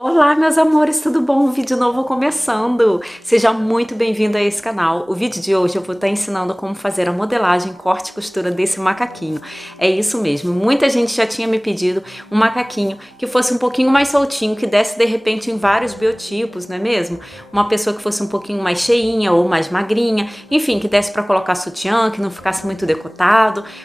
Olá, meus amores, tudo bom? Vídeo novo começando! Seja muito bem-vindo a esse canal. O vídeo de hoje eu vou estar ensinando como fazer a modelagem, corte e costura desse macaquinho. É isso mesmo, muita gente já tinha me pedido um macaquinho que fosse um pouquinho mais soltinho, que desse de repente em vários biotipos, não é mesmo? Uma pessoa que fosse um pouquinho mais cheinha ou mais magrinha, enfim, que desse para colocar sutiã, que não ficasse muito decotado.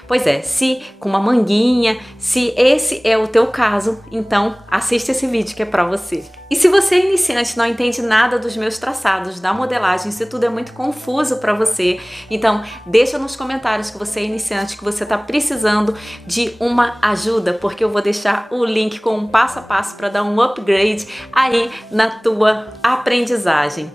Pois é, se com uma manguinha, se esse é o teu caso, então assista esse vídeo que é para você você. E se você é iniciante não entende nada dos meus traçados, da modelagem, se tudo é muito confuso para você, então deixa nos comentários que você é iniciante, que você está precisando de uma ajuda, porque eu vou deixar o link com um passo a passo para dar um upgrade aí na tua aprendizagem.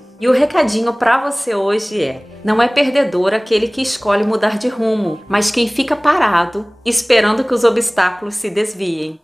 E o recadinho para você hoje é: não é perdedor aquele que escolhe mudar de rumo, mas quem fica parado esperando que os obstáculos se desviem.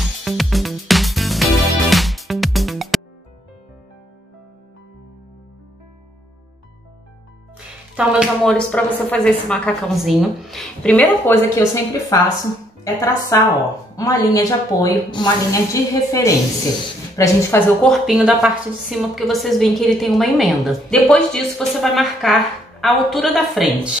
Então, meus amores, para você fazer esse macacãozinho, primeira coisa que eu sempre faço é traçar, ó, uma linha de apoio, uma linha de referência, pra gente fazer o corpinho da parte de cima, porque vocês veem que ele tem uma emenda. Depois disso, você vai marcar a altura da frente.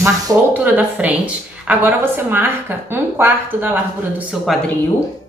Marcou a altura da frente, agora você marca um quarto da largura do seu quadril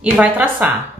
e vai traçar.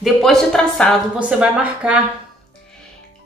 Depois de traçado, você vai marcar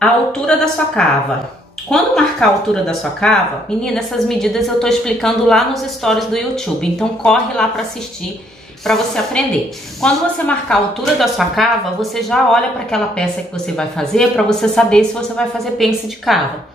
a altura da sua cava. Quando marcar a altura da sua cava, menina, essas medidas eu tô explicando lá nos stories do YouTube, então corre lá para assistir para você aprender. Quando você marcar a altura da sua cava, você já olha para aquela peça que você vai fazer para você saber se você vai fazer pence de cava.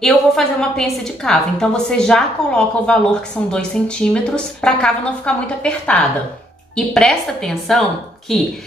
Eu vou fazer uma pence de cava, então você já coloca o valor que são 2 centímetros para a cava não ficar muito apertada. E presta atenção que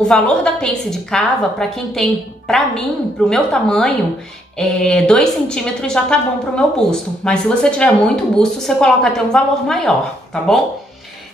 o valor da pence de cava, para quem tem, para mim, para o meu tamanho, 2 é, centímetros já tá bom para o meu busto. Mas se você tiver muito busto, você coloca até um valor maior, tá bom?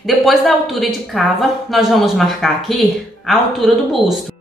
Depois da altura de cava, nós vamos marcar aqui a altura do busto.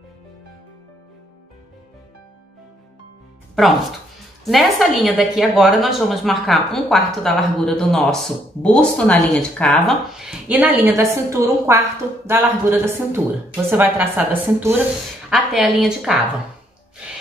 Pronto. Nessa linha daqui agora, nós vamos marcar um quarto da largura do nosso busto na linha de cava e na linha da cintura, um quarto da largura da cintura. Você vai traçar da cintura até a linha de cava.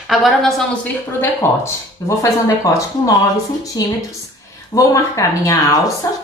Agora nós vamos vir para o decote. Eu vou fazer um decote com 9 centímetros, vou marcar minha alça,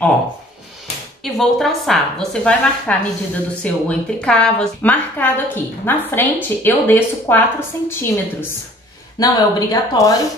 ó, e vou traçar. Você vai marcar a medida do seu entre cavas, marcado aqui. Na frente, eu desço 4 centímetros não é obrigatório.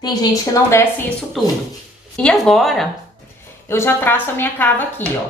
Tem gente que não desce isso tudo. E agora, eu já traço a minha cava aqui, ó.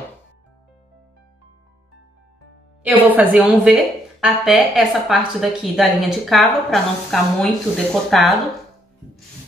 Eu vou fazer um V até essa parte daqui da linha de cava, para não ficar muito decotado.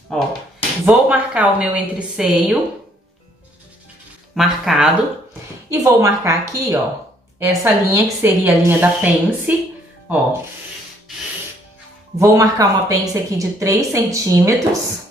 Ó, vou marcar o meu entreceio, marcado, e vou marcar aqui, ó, essa linha que seria a linha da pence, ó, Vou marcar uma pence aqui de 3 centímetros.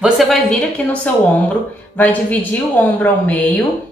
Você vai vir aqui no seu ombro, vai dividir o ombro ao meio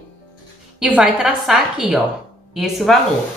e vai traçar aqui, ó, esse valor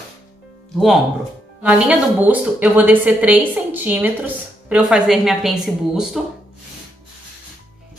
do ombro. Na linha do busto, eu vou descer 3 centímetros para eu fazer minha pence busto.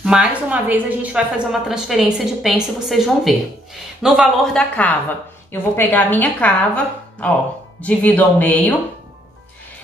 Mais uma vez, a gente vai fazer uma transferência de pence, vocês vão ver. No valor da cava, eu vou pegar a minha cava, ó, divido ao meio,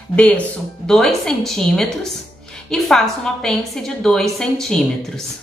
desço 2 centímetros e faço uma pence de 2 centímetros.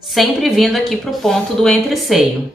Sempre vindo aqui pro ponto do entreceio.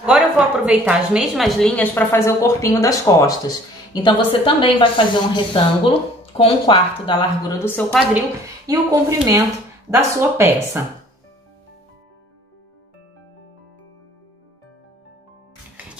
Agora eu vou aproveitar as mesmas linhas para fazer o corpinho das costas. Então você também vai fazer um retângulo com um quarto da largura do seu quadril e o comprimento da sua peça.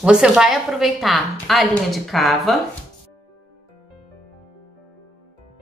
Você vai aproveitar a linha de cava,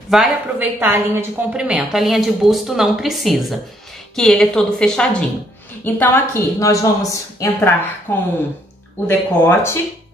vai aproveitar a linha de comprimento. A linha de busto não precisa, que ele é todo fechadinho. Então aqui nós vamos entrar com o decote,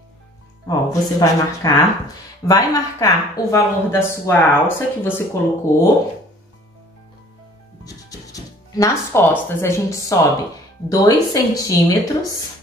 ó, você vai marcar. vai marcar o valor da sua alça que você colocou. Nas costas, a gente sobe 2 centímetros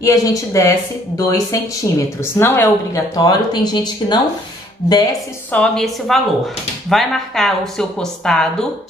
e a gente desce 2 centímetros. Não é obrigatório, tem gente que não desce e sobe esse valor. Vai marcar o seu costado,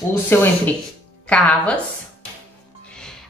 o seu entre cavas.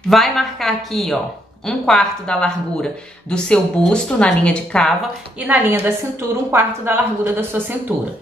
Vai marcar aqui, ó, um quarto da largura do seu busto na linha de cava e na linha da cintura, um quarto da largura da sua cintura.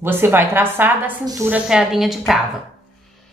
Você vai traçar da cintura até a linha de cava.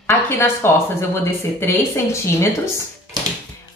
Aqui nas costas eu vou descer 3 centímetros.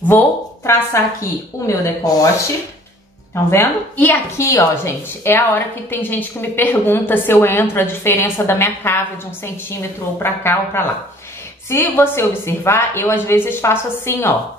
Vou traçar aqui o meu decote. Estão vendo? E aqui, ó, gente, é a hora que tem gente que me pergunta se eu entro a diferença da minha cava de um centímetro ou pra cá ou pra lá. Se você observar, eu às vezes faço assim, ó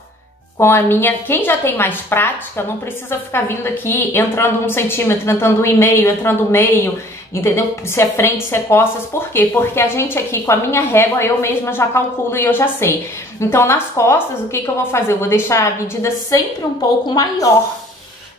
com a minha. Quem já tem mais prática não precisa ficar vindo aqui entrando um centímetro, entrando um e meio, entrando meio, entendeu? Se é frente, se é costas. Por quê? Porque a gente aqui com a minha régua eu mesma já calculo e eu já sei. Então nas costas o que, que eu vou fazer? Eu vou deixar a medida sempre um pouco maior,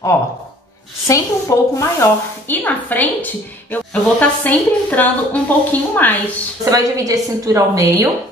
ó. Sempre um pouco maior. E na frente, eu, eu vou estar tá sempre entrando um pouquinho mais. Você vai dividir a cintura ao meio,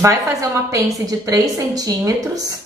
Vai fazer uma pence de 3 centímetros.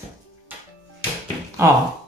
Ó.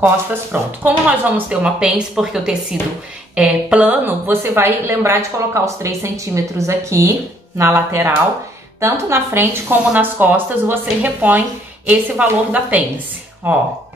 Costas, pronto. Como nós vamos ter uma pence, porque o tecido é plano, você vai lembrar de colocar os 3 centímetros aqui na lateral. Tanto na frente como nas costas, você repõe esse valor da pence. Ó,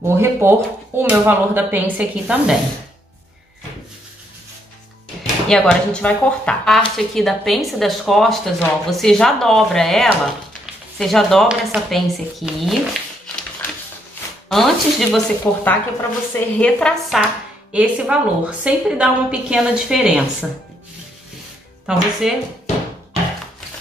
vou repor o meu valor da pence aqui também. E agora a gente vai cortar. A parte aqui da pence das costas, ó, você já dobra ela, você já dobra essa pence aqui, antes de você cortar, que é para você retraçar esse valor. Sempre dá uma pequena diferença. Então você,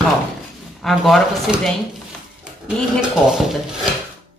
ó, agora você vem e recorta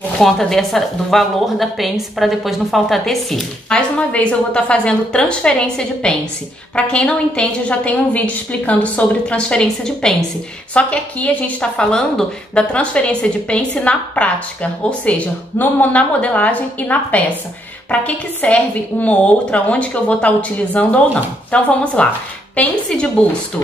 por conta dessa, do valor da pence para depois não faltar tecido. Mais uma vez eu vou estar tá fazendo transferência de pence. Para quem não entende, eu já tenho um vídeo explicando sobre transferência de pence. Só que aqui a gente está falando da transferência de pence na prática, ou seja, no, na modelagem e na peça. Para que, que serve uma ou outra, onde que eu vou estar tá utilizando ou não. Então vamos lá. Pence de busto.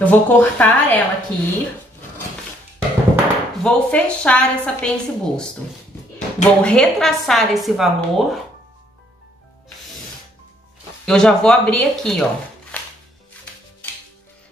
Eu vou cortar ela aqui, Vou fechar essa pence busto. Vou retraçar esse valor. Eu já vou abrir aqui, ó.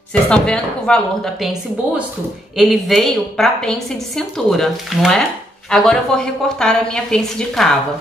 Vocês estão vendo que o valor da pence busto, ele veio para pence de cintura, não é? Agora eu vou recortar a minha pence de cava.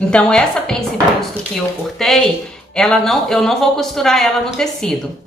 Então essa pence busto que eu cortei, ela não, eu não vou costurar ela no tecido.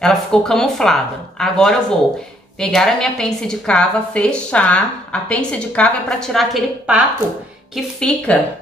Ela ficou camuflada. Agora eu vou pegar a minha pence de cava, fechar. A pence de cava é para tirar aquele papo que fica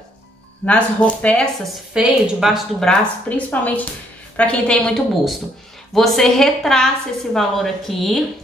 nas peças feio debaixo do braço, principalmente para quem tem muito busto. Você retraça esse valor aqui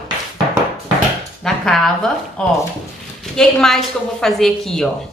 da cava, ó. O que mais que eu vou fazer aqui, ó?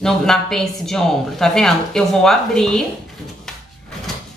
No, na pence de ombro, tá vendo? Eu vou abrir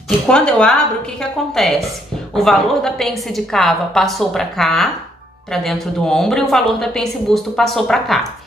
e quando eu abro, o que que acontece? O valor da pence de cava passou para cá, para dentro do ombro, e o valor da pence busto passou para cá.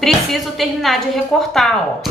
Preciso terminar de recortar, ó.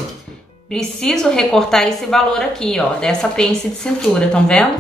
Preciso recortar esse valor aqui, ó, dessa pence de cintura, estão vendo?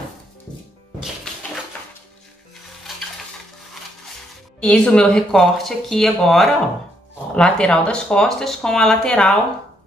Fiz o meu recorte aqui agora, ó. Lateral das costas com a lateral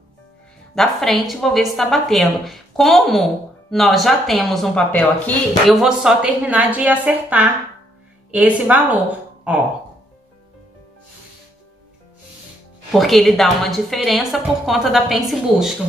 da frente, vou ver se tá batendo. Como nós já temos um papel aqui, eu vou só terminar de acertar esse valor, ó. Porque ele dá uma diferença por conta da pence busto.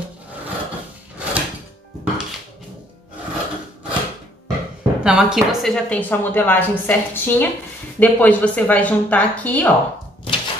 Então, aqui você já tem sua modelagem certinha. Depois você vai juntar aqui, ó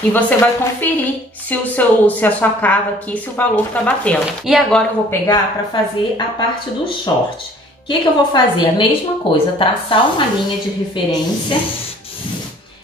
e você vai conferir se o seu se a sua cava aqui, se o valor tá batendo. E agora eu vou pegar para fazer a parte do short. O que que eu vou fazer? A mesma coisa, traçar uma linha de referência.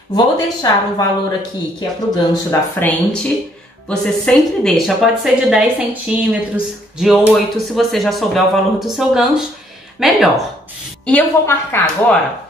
Vou deixar um valor aqui que é pro gancho da frente. Você sempre deixa, pode ser de 10 centímetros, de 8, se você já souber o valor do seu gancho, melhor. E eu vou marcar agora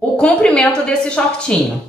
o comprimento desse shortinho.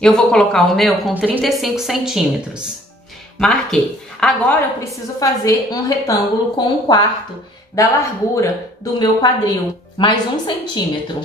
Eu vou colocar o meu com 35 centímetros. Marquei. Agora eu preciso fazer um retângulo com um quarto da largura do meu quadril, mais um centímetro.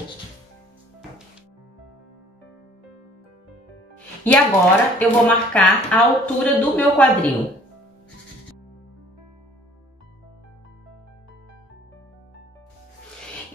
E agora eu vou marcar a altura do meu quadril.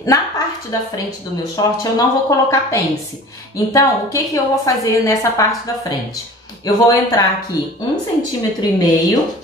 Na parte da frente do meu short eu não vou colocar pence. Então, o que, que eu vou fazer nessa parte da frente? Eu vou entrar aqui um centímetro e meio,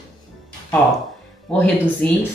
ó, vou reduzir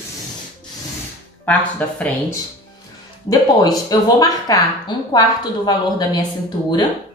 parte da frente. Depois, eu vou marcar um quarto do valor da minha cintura.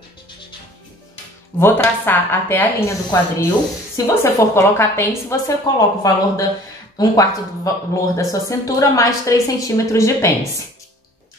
Vou traçar até a linha do quadril. Se você for colocar pence, você coloca o valor da um quarto do valor da sua cintura mais 3 centímetros de pence.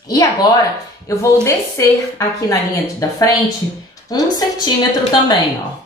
E agora, eu vou descer aqui na linha da frente um centímetro também, ó.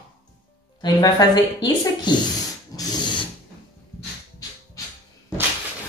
Então, ele vai fazer isso aqui.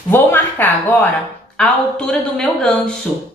Vou marcar agora a altura do meu gancho.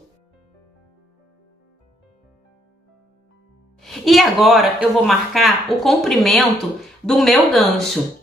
E agora eu vou marcar o comprimento do meu gancho.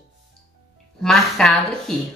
Marcado aqui.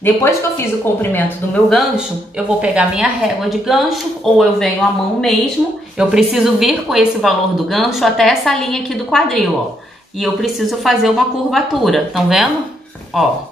Depois que eu fiz o comprimento do meu gancho, eu vou pegar minha régua de gancho ou eu venho à mão mesmo. Eu preciso vir com esse valor do gancho até essa linha aqui do quadril, ó. E eu preciso fazer uma curvatura, estão vendo? Ó.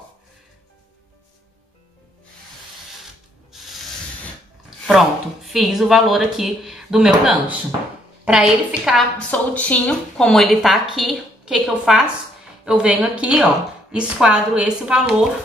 Pronto, fiz o valor aqui do meu gancho. Para ele ficar soltinho, como ele tá aqui, o que que eu faço? Eu venho aqui, ó, esquadro esse valor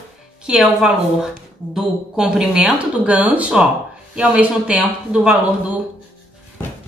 que é o valor do comprimento do gancho, ó, e ao mesmo tempo do valor do,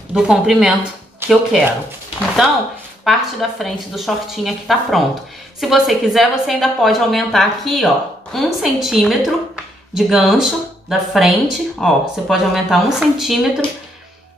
do comprimento que eu quero. Então, parte da frente do shortinho aqui tá pronto. Se você quiser, você ainda pode aumentar aqui, ó, um centímetro de gancho da frente, ó, você pode aumentar um centímetro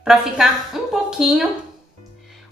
para ficar um pouquinho,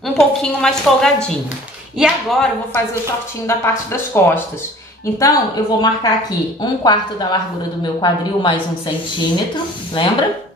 um pouquinho mais folgadinho. E agora eu vou fazer o shortinho da parte das costas. Então, eu vou marcar aqui um quarto da largura do meu quadril mais um centímetro, lembra?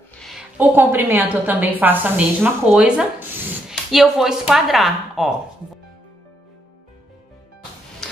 O comprimento eu também faço a mesma coisa. E eu vou esquadrar, ó.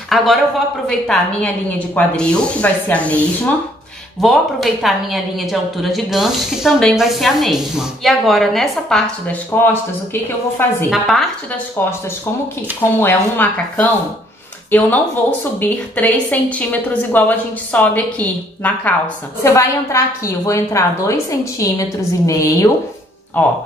Agora eu vou aproveitar a minha linha de quadril, que vai ser a mesma. Vou aproveitar a minha linha de altura de gancho, que também vai ser a mesma. E agora, nessa parte das costas, o que, que eu vou fazer? Na parte das costas, como, que, como é um macacão, eu não vou subir 3 centímetros igual a gente sobe aqui na calça. Você vai entrar aqui, eu vou entrar 2 centímetros e meio, ó.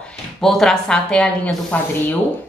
Vou traçar até a linha do quadril.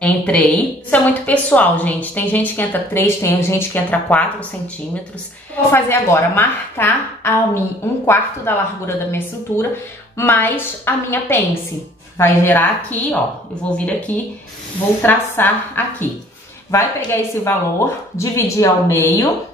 Entrei. Isso é muito pessoal, gente. Tem gente que entra 3, tem gente que entra 4 centímetros. Vou fazer agora, marcar a mim um quarto da largura da minha cintura, mais a minha pence. Vai gerar aqui, ó. Eu vou vir aqui, vou traçar aqui vai pegar esse valor, dividir ao meio,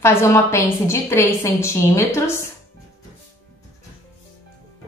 fazer uma pence de 3 centímetros,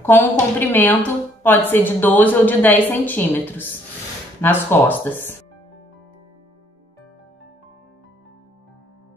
com um comprimento, pode ser de 12 ou de 10 centímetros nas costas.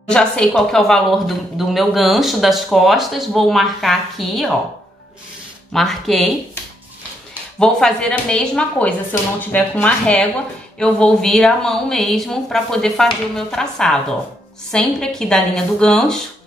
Já sei qual que é o valor do, do meu gancho das costas, vou marcar aqui, ó. Marquei. Vou fazer a mesma coisa, se eu não tiver com uma régua, eu vou vir a mão mesmo para poder fazer o meu traçado, ó. Sempre aqui da linha do gancho.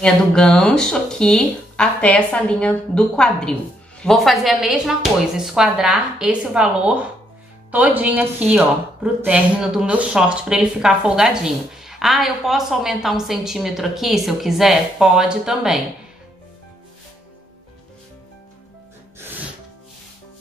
Linha do gancho aqui até essa linha do quadril. Vou fazer a mesma coisa, esquadrar esse valor todinho aqui, ó, pro término do meu short, para ele ficar folgadinho. Ah, eu posso aumentar um centímetro aqui, se eu quiser? Pode também.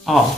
Ó.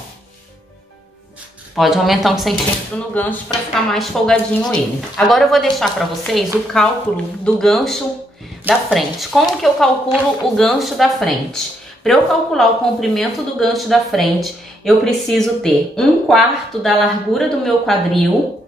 Pode aumentar um centímetro no gancho para ficar mais folgadinho ele. Agora eu vou deixar para vocês o cálculo do gancho da frente. Como que eu calculo o gancho da frente? Para eu calcular o comprimento do gancho da frente, eu preciso ter um quarto da largura do meu quadril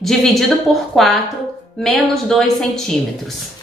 dividido por 4 menos 2 centímetros.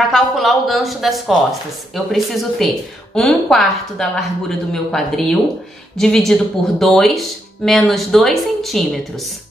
Para calcular o gancho das costas, eu preciso ter um quarto da largura do meu quadril dividido por 2 menos 2 centímetros.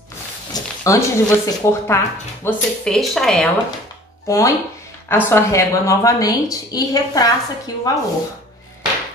Antes de você cortar, você fecha ela, põe a sua régua novamente e retraça aqui o valor.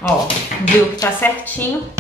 Ó, viu que tá certinho,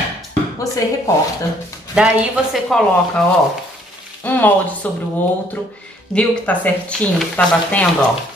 você recorta. Daí você coloca, ó, um molde sobre o outro. Viu que tá certinho, que tá batendo, ó.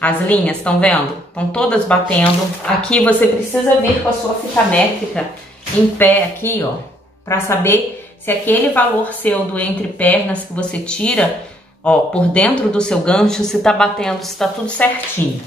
As linhas, estão vendo? Estão todas batendo. Aqui você precisa vir com a sua fita métrica em pé aqui, ó, para saber se aquele valor seu do entre pernas que você tira, ó, por dentro do seu gancho, se tá batendo, se tá tudo certinho.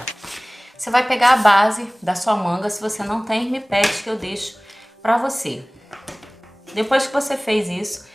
Você vai pegar a base da sua manga, se você não tem, me pede que eu deixo para você. Depois que você fez isso,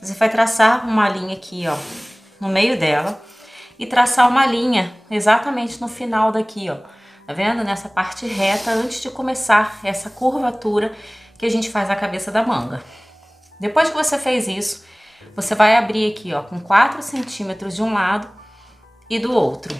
você vai traçar uma linha aqui, ó, no meio dela e traçar uma linha exatamente no final daqui, ó. Tá vendo? Nessa parte reta, antes de começar essa curvatura que a gente faz a cabeça da manga. Depois que você fez isso, você vai abrir aqui, ó, com 4 centímetros de um lado e do outro.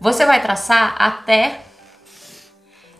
Você vai traçar até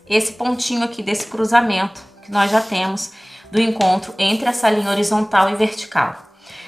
esse pontinho aqui desse cruzamento que nós já temos do encontro entre essa linha horizontal e vertical.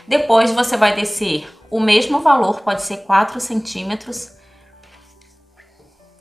Depois você vai descer o mesmo valor, pode ser 4 centímetros.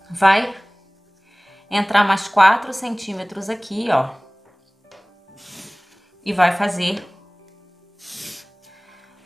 Vai entrar mais 4 centímetros aqui, ó. E vai fazer.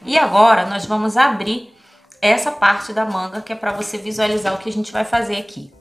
E agora nós vamos abrir essa parte da manga que é para você visualizar o que a gente vai fazer aqui.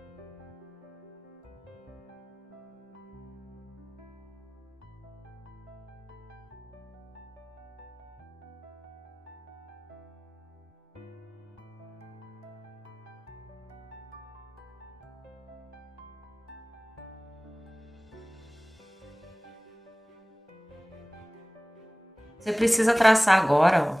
Precisa traçar agora,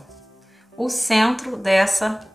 ó, o centro dessa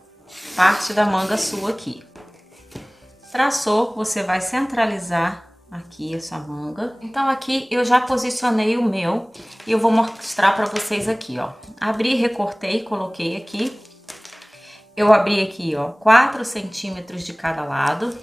parte da manga sua aqui. Traçou, você vai centralizar aqui essa manga. Então aqui eu já posicionei o meu e eu vou mostrar para vocês aqui, ó. Abri, recortei, coloquei aqui. Eu abri aqui, ó, 4 centímetros de cada lado.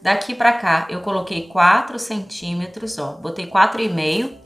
Daqui para cá eu coloquei 4 centímetros, ó, botei 4,5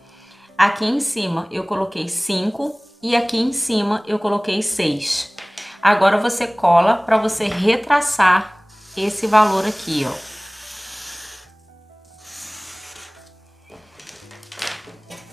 Aqui em cima eu coloquei 5 e aqui em cima eu coloquei 6. Agora você cola para você retraçar esse valor aqui, ó.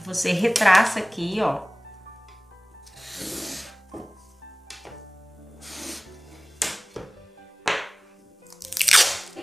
Você retraça aqui, ó.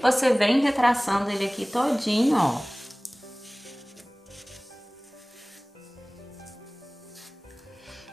Você vem retraçando ele aqui todinho, ó.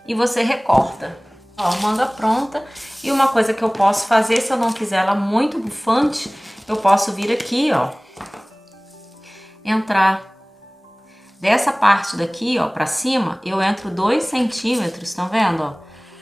E você recorta. Ó, manga pronta. E uma coisa que eu posso fazer, se eu não quiser ela muito bufante, eu posso vir aqui, ó, entrar dessa parte daqui, ó, pra cima, eu entro dois centímetros, estão vendo, ó?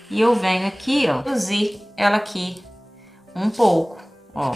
E eu venho aqui, ó, reduzir ela aqui um pouco, ó.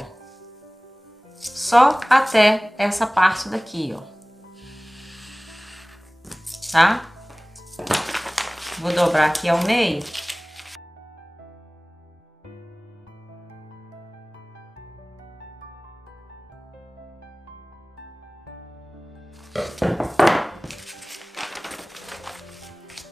Só até essa parte daqui, ó. Tá? Vou dobrar aqui ao meio.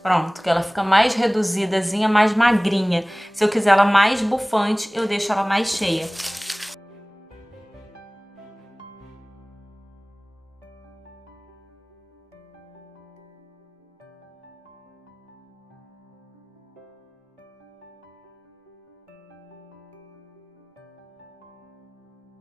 Pronto, que ela fica mais reduzidazinha, mais magrinha. Se eu quiser ela mais bufante, eu deixo ela mais cheia.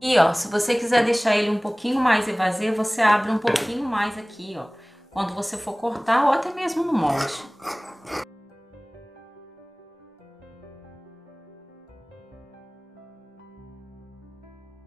E ó, se você quiser deixar ele um pouquinho mais evasivo, você abre um pouquinho mais aqui, ó. Quando você for cortar ou até mesmo no molde.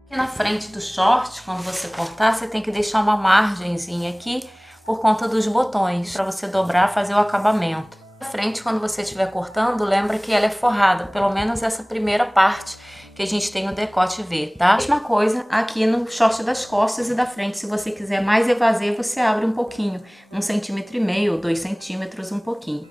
Aqui na frente do short, quando você cortar, você tem que deixar uma margenzinha aqui por conta dos botões, para você dobrar, fazer o acabamento. Na frente, quando você estiver cortando, lembra que ela é forrada, pelo menos essa primeira parte que a gente tem o decote V, tá? Mesma coisa aqui no short das costas e da frente, se você quiser mais evasir, você abre um pouquinho, um centímetro e meio, dois centímetros, um pouquinho.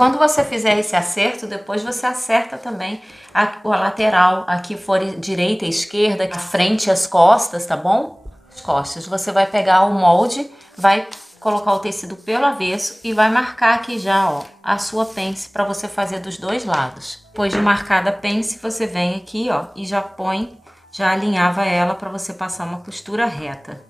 Quando você fizer esse acerto, depois você acerta também a, a lateral, aqui for direita e esquerda, a frente as costas, tá bom? As costas. Você vai pegar o molde, vai colocar o tecido pelo avesso e vai marcar aqui já, ó, a sua pence para você fazer dos dois lados. Depois de marcada a pence, você vem aqui, ó, e já põe, já alinhava ela para você passar uma costura reta.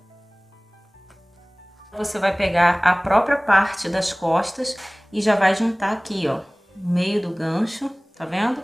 Você vai pegar a própria parte das costas e já vai juntar aqui, ó, no meio do gancho, tá vendo?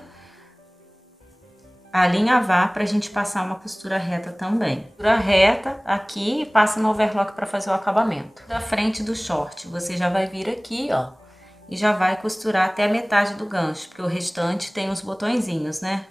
alinhavar para a gente passar uma costura reta também. Costura reta aqui e passa no overlock para fazer o acabamento. Da frente do short, você já vai vir aqui, ó, e já vai costurar até a metade do gancho, porque o restante tem os botõezinhos, né?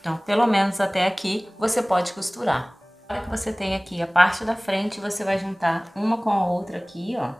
Então, pelo menos até aqui, você pode costurar. Agora que você tem aqui a parte da frente, você vai juntar uma com a outra aqui, ó.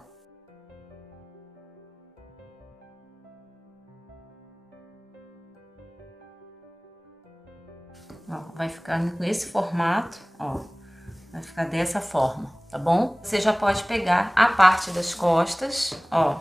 Ó, vai ficar nesse formato, ó. Vai ficar dessa forma, tá bom? Você já pode pegar a parte das costas, ó,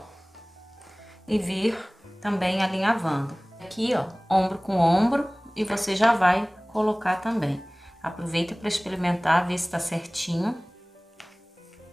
e vir também alinhavando. Aqui, ó, ombro com ombro, e você já vai colocar também. Aproveita para experimentar, ver se está certinho.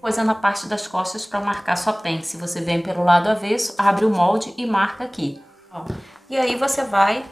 Coisa na parte das costas para marcar sua pence. Você vem pelo lado avesso, abre o molde e marca aqui. Ó. E aí você vai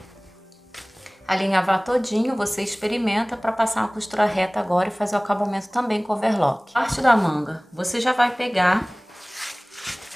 alinhavar todinho, você experimenta para passar uma costura reta agora e fazer o acabamento também com overlock. Parte da manga, você já vai pegar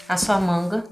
a sua manga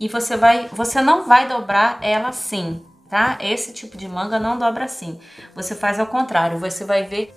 e você vai, você não vai dobrar ela assim, tá? Esse tipo de manga não dobra assim. Você faz ao contrário, você vai ver,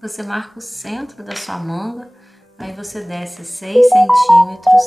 você marca o centro da sua manga, aí você desce 6 centímetros.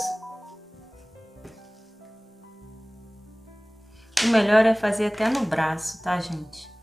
O melhor é fazer até no braço, tá, gente?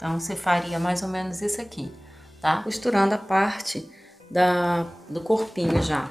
Então, você faria mais ou menos isso aqui, tá? Costurando a parte da, do corpinho já.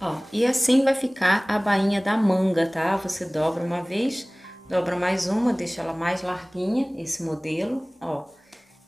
Ó, e assim vai ficar a bainha da manga, tá? Você dobra uma vez, dobra mais uma, deixa ela mais larguinha, esse modelo, ó.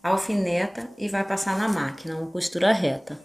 Alfineta e vai passar na máquina, uma costura reta.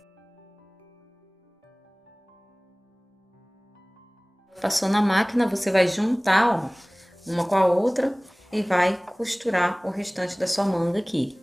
Passou na máquina, você vai juntar, ó, uma com a outra e vai costurar o restante da sua manga aqui.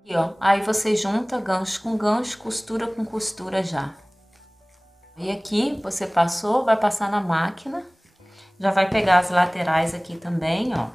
Aqui, ó. Aí você junta gancho com gancho, costura com costura já. E aqui você passou, vai passar na máquina. Já vai pegar as laterais aqui também, ó.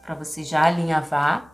Pra você já alinhavar.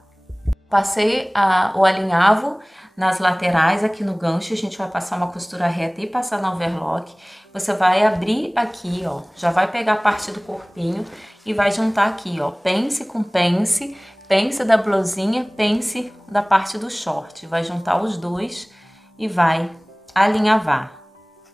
Passei a, o alinhavo nas laterais aqui no gancho, a gente vai passar uma costura reta e passar no overlock. Você vai abrir aqui, ó, já vai pegar a parte do corpinho e vai juntar aqui, ó, pence com pence, pence da blusinha, pence da parte do short. Vai juntar os dois e vai alinhavar.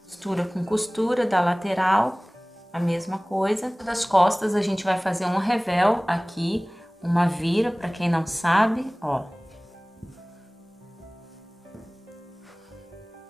Costura com costura da lateral, a mesma coisa. Das costas a gente vai fazer um revel aqui, uma vira, para quem não sabe, ó.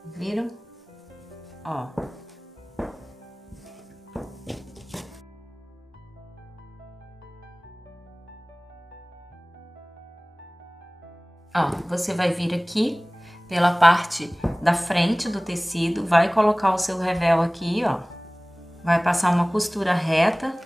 Viram? Ó. Ó, você vai vir aqui pela parte da frente do tecido, vai colocar o seu revel aqui, ó. Vai passar uma costura reta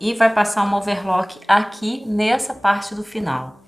e vai passar uma overlock aqui nessa parte do final.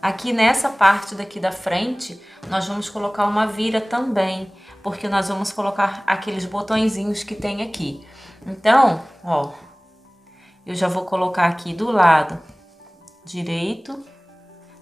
Aqui nessa parte daqui da frente, nós vamos colocar uma vira também, porque nós vamos colocar aqueles botõezinhos que tem aqui. Então, ó, eu já vou colocar aqui do lado direito.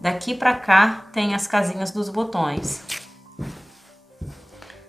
Daqui pra cá tem as casinhas dos botões.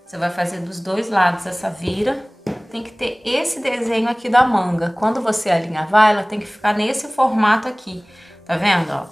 Você vai fazer dos dois lados essa vira. Tem que ter esse desenho aqui da manga. Quando você alinhavar, ela tem que ficar nesse formato aqui. Tá vendo, ó?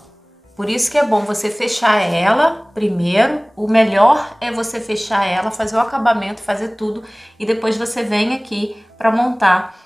Por isso que é bom você fechar ela primeiro. O melhor é você fechar ela, fazer o acabamento, fazer tudo e depois você vem aqui para montar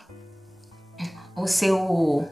o seu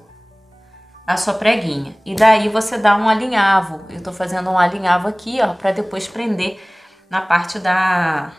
a sua preguinha. E daí você dá um alinhavo. Eu tô fazendo um alinhavo aqui, ó, para depois prender na parte da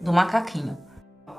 do macaquinho.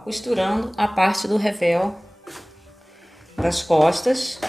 Costurando a parte do revel das costas.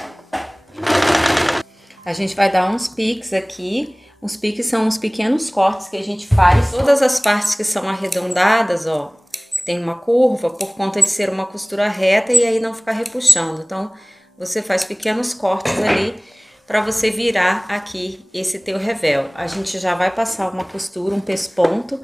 A gente vai dar uns piques aqui. Os piques são uns pequenos cortes que a gente faz. Todas as partes que são arredondadas, ó, tem uma curva por conta de ser uma costura reta e aí não ficar repuxando. Então, você faz pequenos cortes ali para você virar aqui esse teu revel. A gente já vai passar uma costura, um pesponto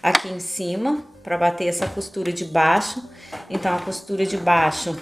aqui em cima para bater essa costura de baixo. Então, a costura de baixo,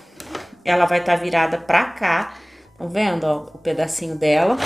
ela vai estar tá virada para cá. Estão vendo, ó, o pedacinho dela.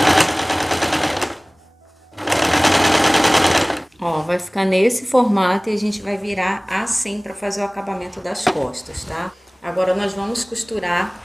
Ó, vai ficar nesse formato e a gente vai virar assim para fazer o acabamento das costas, tá? Agora, nós vamos costurar,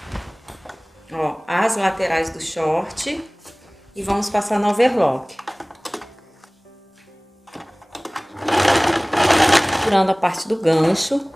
ó, as laterais do short e vamos passar no overlock. Costurando a parte do gancho.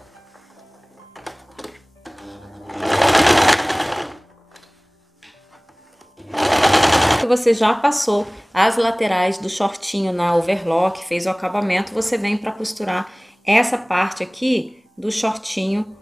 você já passou as laterais do shortinho na overlock, fez o acabamento, você vem para costurar essa parte aqui do shortinho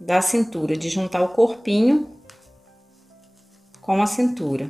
da cintura, de juntar o corpinho com a cintura.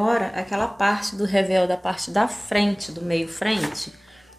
Agora, aquela parte do revel da parte da frente, do meio frente.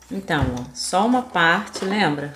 Então, ó, só uma parte, lembra?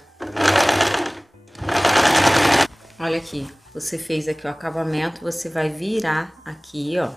Olha aqui, você fez aqui o acabamento, você vai virar aqui, ó.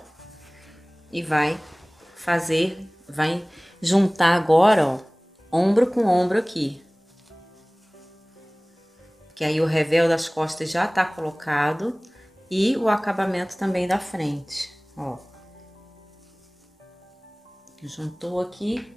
E vai fazer, vai juntar agora, ó, ombro com ombro aqui. Que aí o revel das costas já tá colocado e o acabamento também da frente, ó. Juntou aqui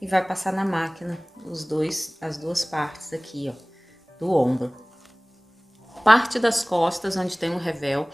e vai passar na máquina os dois, as duas partes aqui, ó, do ombro parte das costas, onde tem um revel,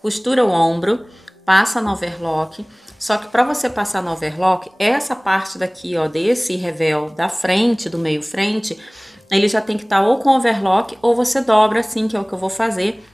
costura o ombro, passa no overlock. Só que para você passar no overlock, essa parte daqui, ó, desse revel da frente, do meio frente, ele já tem que estar tá ou com overlock ou você dobra assim, que é o que eu vou fazer,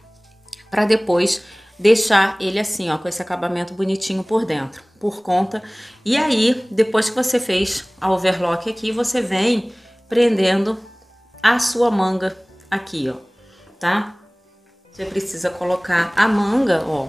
para depois deixar ele assim, ó, com esse acabamento bonitinho por dentro, por conta. E aí, depois que você fez a overlock aqui, você vem prendendo a sua manga aqui, ó, tá? Você precisa colocar a manga, ó,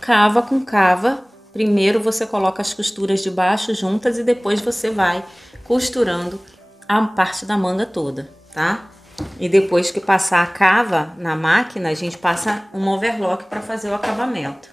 cava com cava. Primeiro você coloca as costuras de baixo juntas e depois você vai costurando a parte da manga toda, tá? E depois que passar a cava na máquina, a gente passa um overlock para fazer o acabamento.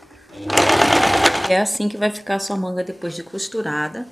É assim que vai ficar a sua manga depois de costurada.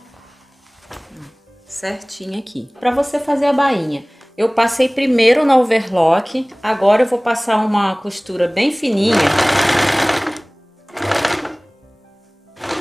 Certinho aqui. Para você fazer a bainha, eu passei primeiro no overlock, agora eu vou passar uma costura bem fininha.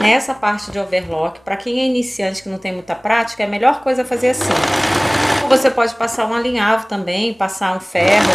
Nessa parte de overlock, para quem é iniciante que não tem muita prática, é a melhor coisa fazer assim. Você pode passar um alinhavo também, passar um ferro.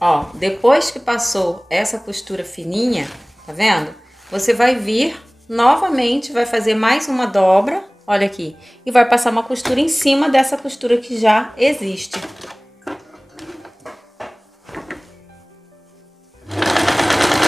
Ó, depois que passou essa costura fininha, tá vendo? Você vai vir novamente, vai fazer mais uma dobra Olha aqui. E vai passar uma costura em cima dessa costura que já existe.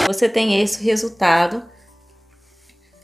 Você tem esse resultado,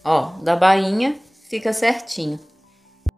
ó, da bainha, fica certinho.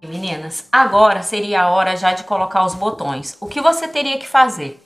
Meninas, agora seria a hora já de colocar os botões. O que você teria que fazer?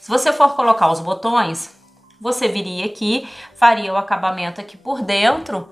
Se você for colocar os botões, você viria aqui, faria o acabamento aqui por dentro,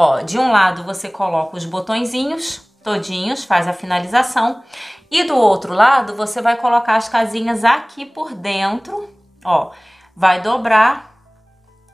Ó, de um lado você coloca os botõezinhos todinhos, faz a finalização. E do outro lado você vai colocar as casinhas aqui por dentro, ó. Vai dobrar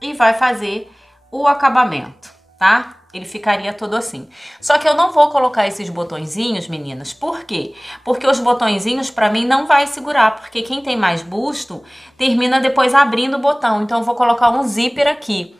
e vai fazer o acabamento, tá? Ele ficaria todo assim. Só que eu não vou colocar esses botõezinhos, meninas. Por quê? Porque os botõezinhos para mim não vai segurar, porque quem tem mais busto termina depois abrindo o botão. Então eu vou colocar um zíper aqui.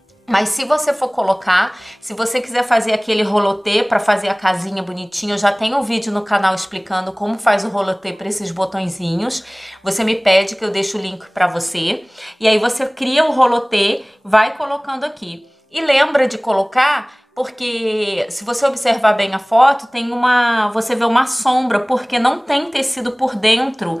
Mas se você for colocar, se você quiser fazer aquele rolotê para fazer a casinha bonitinha, eu já tenho um vídeo no canal explicando como faz o rolotê para esses botõezinhos. Você me pede que eu deixo o link para você. E aí você cria o rolotê, vai colocando aqui. E lembra de colocar porque se você observar bem a foto, tem uma, você vê uma sombra, porque não tem tecido por dentro,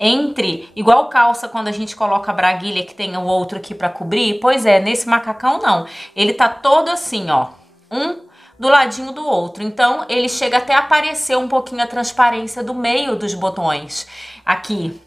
entre, igual calça quando a gente coloca a braguilha que tem o outro aqui para cobrir, pois é, nesse macacão não, ele tá todo assim, ó, um do ladinho do outro. Então, ele chega até a aparecer um pouquinho a transparência do meio dos botões aqui.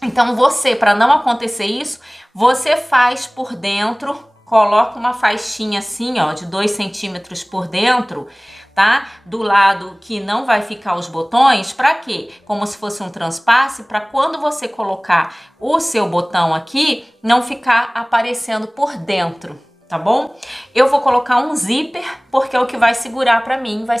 Então, você, para não acontecer isso, você faz por dentro, coloca uma faixinha assim, ó, de 2 centímetros por dentro, tá? Do lado que não vai ficar os botões, para quê? Como se fosse um transpasse, para quando você colocar o seu botão aqui, não ficar aparecendo por dentro, tá bom? Eu vou colocar um zíper, porque é o que vai segurar para mim, vai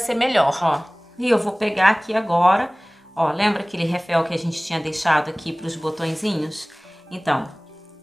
ser melhor, ó. E eu vou pegar aqui agora, ó, lembra aquele refel que a gente tinha deixado aqui para os botõezinhos? Então,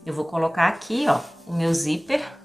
eu vou colocar aqui, ó, o meu zíper.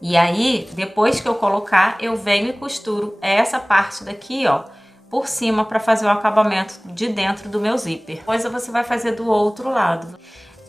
E aí, depois que eu colocar, eu venho e costuro essa parte daqui, ó, por cima para fazer o acabamento de dentro do meu zíper. Depois você vai fazer do outro lado.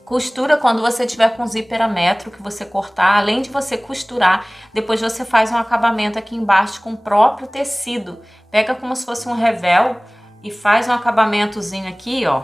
Costura quando você tiver com zíper a metro que você cortar, além de você costurar, depois você faz um acabamento aqui embaixo com o próprio tecido. Pega como se fosse um revel e faz um acabamentozinho aqui, ó,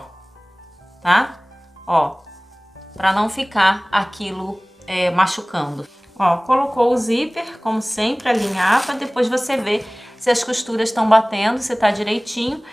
tá? Ó, para não ficar aquilo é, machucando. Ó, colocou o zíper, como sempre, alinhava, depois você vê se as costuras estão batendo, se tá direitinho,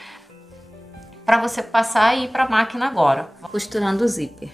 para você passar e ir para máquina agora. Costurando o zíper.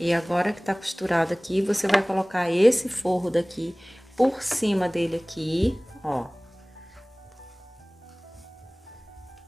E agora que tá costurado aqui, você vai colocar esse forro daqui por cima dele aqui, ó.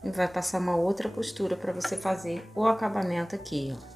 E vai passar uma outra costura para você fazer o acabamento aqui, ó.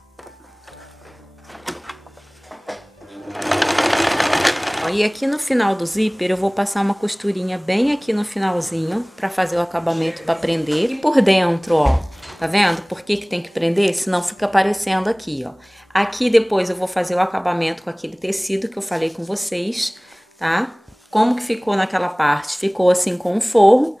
e aqui no final do zíper eu vou passar uma costurinha bem aqui no finalzinho para fazer o acabamento para prender. E por dentro, ó, Tá vendo? Por que, que tem que prender? Senão fica aparecendo aqui, ó. Aqui depois eu vou fazer o acabamento com aquele tecido que eu falei com vocês, tá? Como que ficou naquela parte? Ficou assim com o forro.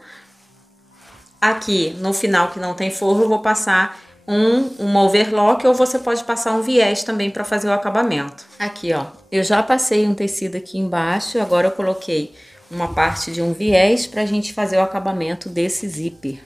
Aqui, no final que não tem forro, eu vou passar um, uma overlock ou você pode passar um viés também para fazer o acabamento. Aqui, ó, eu já passei um tecido aqui embaixo, agora eu coloquei uma parte de um viés para a gente fazer o acabamento desse zíper.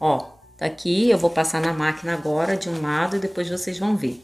Ó, Tá aqui, eu vou passar na máquina agora de um lado e depois vocês vão ver.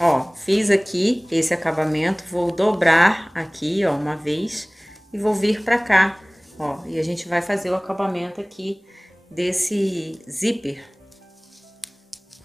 Ó, fiz aqui esse acabamento, vou dobrar aqui, ó, uma vez e vou vir pra cá, ó. E a gente vai fazer o acabamento aqui desse zíper,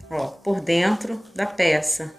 ó, por dentro da peça.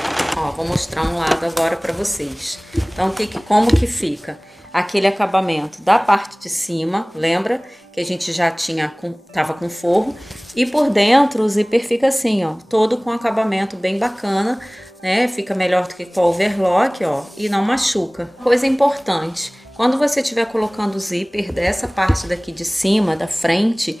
Ó, vou mostrar um lado agora pra vocês. Então, que, como que fica? Aquele acabamento da parte de cima, lembra? Que a gente já tinha, com, tava com forro. E por dentro o zíper fica assim, ó, todo com acabamento bem bacana, né? Fica melhor do que com o overlock, ó, e não machuca. Coisa importante, quando você estiver colocando o zíper dessa parte daqui de cima, da frente,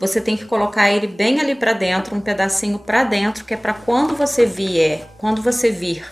você tem que colocar ele bem ali para dentro, um pedacinho para dentro, que é para quando você vier, quando você vir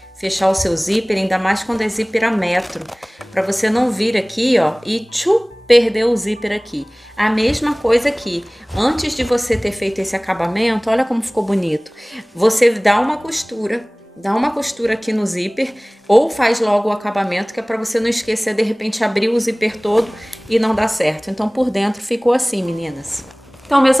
fechar o seu zíper, ainda mais quando é zíper a metro, para você não vir aqui, ó, e tchu, perder o zíper aqui. A mesma coisa aqui. Antes de você ter feito esse acabamento, olha como ficou bonito. Você dá uma costura, dá uma costura aqui no zíper ou faz logo o acabamento, que é para você não esquecer de repente abrir o zíper todo e não dar certo. Então por dentro ficou assim, meninas. Então, meus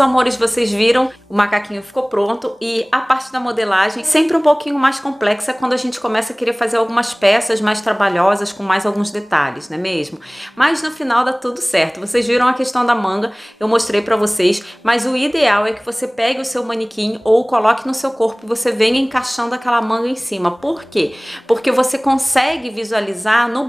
amores, vocês viram, o macaquinho ficou pronto e a parte da modelagem sempre um pouquinho mais complexa quando a gente começa a querer fazer algumas peças mais trabalhosas, com mais alguns detalhes, não é mesmo? Mas no final dá tudo certo. Vocês viram a questão da manga, eu mostrei pra vocês, mas o ideal é que você pegue o seu manequim ou coloque no seu corpo e você venha encaixando aquela manga em cima. Por quê? Porque você consegue visualizar no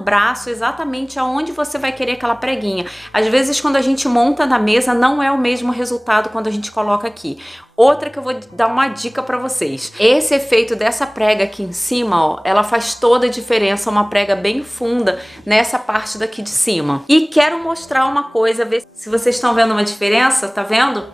braço exatamente aonde você vai querer aquela preguinha. Às vezes, quando a gente monta na mesa, não é o mesmo resultado resultado quando a gente coloca aqui. Outra que eu vou dar uma dica para vocês. Esse efeito dessa prega aqui em cima, ó, ela faz toda a diferença, uma prega bem funda nessa parte daqui de cima. E quero mostrar uma coisa, ver se vocês estão vendo uma diferença, tá vendo?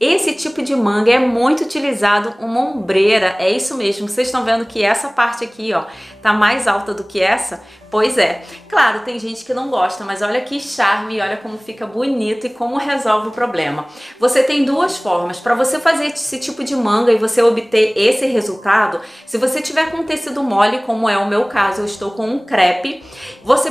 Esse tipo de manga é muito utilizado uma ombreira, é isso mesmo. Vocês estão vendo que essa parte aqui, ó, tá mais alta do que essa? Pois é. Claro, tem gente que não gosta, mas olha que charme, olha como fica bonito e como resolve o problema. Você tem duas formas. Para você fazer esse tipo de manga e você obter esse resultado, se você tiver com tecido mole, como é o meu caso, eu estou com um crepe, você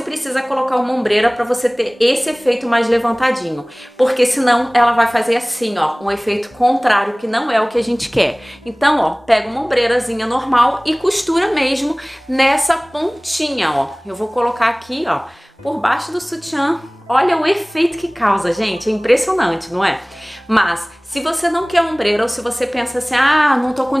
precisa colocar uma ombreira para você ter esse efeito mais levantadinho, porque senão ela vai fazer assim, ó, um efeito contrário, que não é o que a gente quer. Então, ó, pega uma ombreirazinha normal e costura mesmo nessa pontinha, ó. Eu vou colocar aqui, ó, por baixo do sutiã. Olha o efeito que causa, gente, é impressionante, não é? Mas se você não quer ombreira ou se você pensa assim, ah, não tô com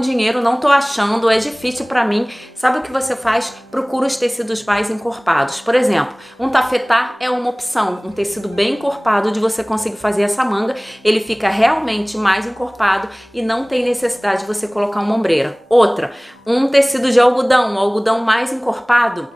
dinheiro, não tô achando, é difícil para mim, sabe o que você faz? Procura os tecidos mais encorpados. Por exemplo, um tafetá é uma opção, um tecido bem encorpado de você conseguir fazer essa manga, ele fica realmente mais encorpado e não tem necessidade de você colocar uma ombreira. Outra, um tecido de algodão, um algodão mais encorpado,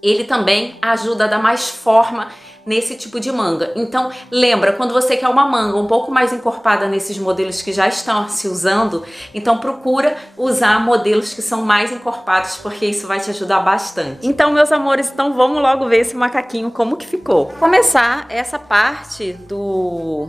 ele também ajuda a dar mais forma nesse tipo de manga. Então, lembra, quando você quer uma manga um pouco mais encorpada nesses modelos que já estão se usando, então procura usar modelos que são mais encorpados, porque isso vai te ajudar bastante. Então, meus amores, então vamos logo ver esse macaquinho como que ficou. Vou começar essa parte do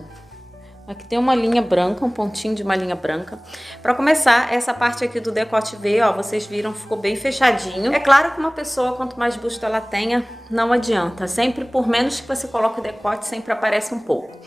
Aqui tem uma linha branca, um pontinho de uma linha branca. Para começar, essa parte aqui do decote V, ó, vocês viram, ficou bem fechadinho. É claro que uma pessoa, quanto mais busto ela tenha, não adianta. Sempre, por menos que você coloque o decote, sempre aparece um pouco.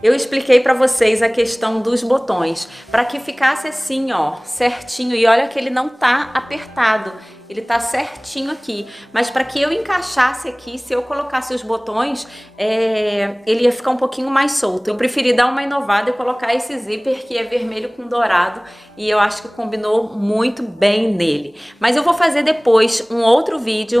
Eu expliquei para vocês a questão dos botões, para que ficasse assim, ó, certinho. E olha que ele não tá apertado ele tá certinho aqui. Mas para que eu encaixasse aqui, se eu colocasse os botões, é, ele ia ficar um pouquinho mais solto. Eu preferi dar uma inovada e colocar esse zíper que é vermelho com dourado e eu acho que combinou muito bem nele. Mas eu vou fazer depois um outro vídeo,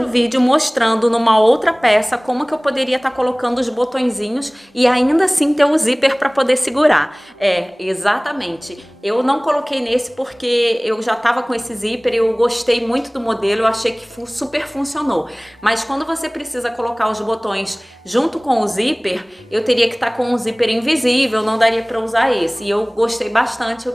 um vídeo mostrando numa outra peça como que eu poderia estar tá colocando os botõezinhos e ainda assim ter o um zíper para poder segurar. É, exatamente. Eu não coloquei nesse porque eu já tava com esse zíper e eu gostei muito do modelo modelo, eu achei que super funcionou. Mas quando você precisa colocar os botões junto com o zíper, eu teria que estar tá com um zíper invisível, não daria para usar esse. E eu gostei bastante, eu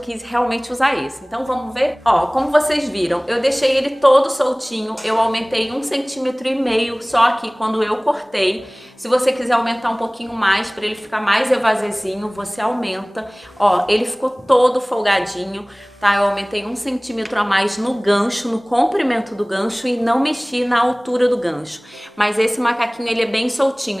quis realmente usar esse. Então vamos ver? Ó, como vocês viram, eu deixei ele todo soltinho, eu aumentei um centímetro e meio só aqui quando eu cortei. Se você quiser aumentar um pouquinho mais para ele ficar mais evasezinho, você aumenta. Ó, ele ficou todo folgadinho, tá? Eu aumentei um centímetro a mais no gancho, no comprimento do gancho e não mexi na altura do gancho. Mas esse macaquinho ele é bem soltinho,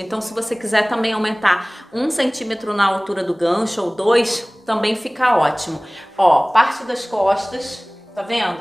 então se você quiser também aumentar um centímetro na altura do gancho ou dois, também fica ótimo. Ó, parte das costas, tá vendo?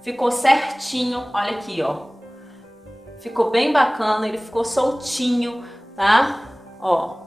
Ficou certinho, olha aqui, ó. Ficou bem bacana, ele ficou soltinho, tá? Ó.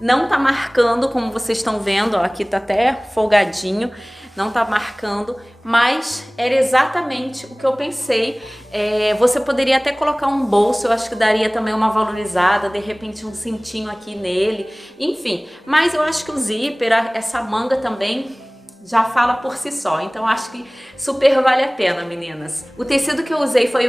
Não tá marcando, como vocês estão vendo, ó, aqui tá até folgadinho, não tá marcando, mas era exatamente o que eu pensei. É, você poderia até colocar um bolso, eu acho que daria também uma valorizada, de repente um cintinho aqui nele, enfim. Mas eu acho que o zíper, essa manga também já fala por si só. Então acho que super vale a pena, meninas. O tecido que eu usei foi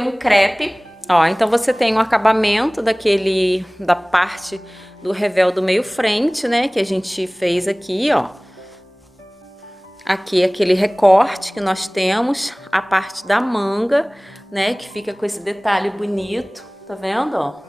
um crepe. Ó, então você tem um acabamento daquele da parte do revel do meio frente, né, que a gente fez aqui, ó. Aqui aquele recorte que nós temos, a parte da manga, né, que fica com esse detalhe bonito, tá vendo, ó?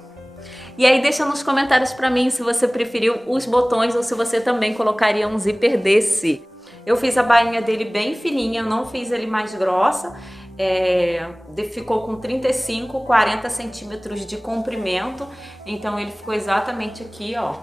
E aí deixa nos comentários para mim se você preferiu os botões ou se você também colocaria um zíper desse. Eu fiz a bainha dele bem fininha, eu não fiz ele mais grossa. É, ficou com 35, 40 centímetros de comprimento. Então ele ficou exatamente aqui, ó.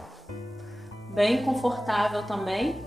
Bem confortável também.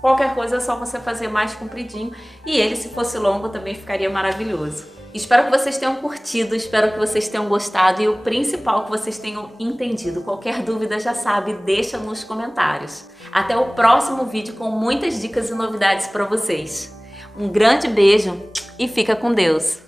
Qualquer coisa é só você fazer mais compridinho. E ele, se fosse longo, também ficaria maravilhoso. Espero que vocês tenham curtido, espero que vocês tenham gostado e o principal que vocês tenham entendido. Qualquer dúvida já sabe, deixa nos comentários. Até o próximo vídeo com muitas dicas e novidades para vocês. Um grande beijo e fica com Deus.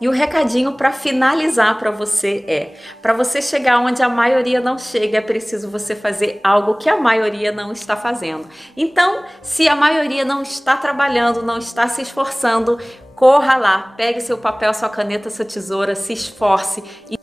E o recadinho para finalizar para você é: para você chegar onde a maioria não chega, é preciso você fazer algo que a maioria não está fazendo. Então, se a maioria não está trabalhando, não está se esforçando, corra lá, pegue seu papel, sua caneta, sua tesoura, se esforce e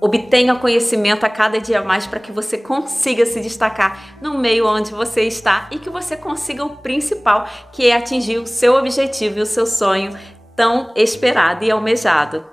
Obtenha conhecimento a cada dia mais para que você consiga se destacar no meio onde você está e que você consiga o principal, que é atingir o seu objetivo e o seu sonho tão esperado e almejado.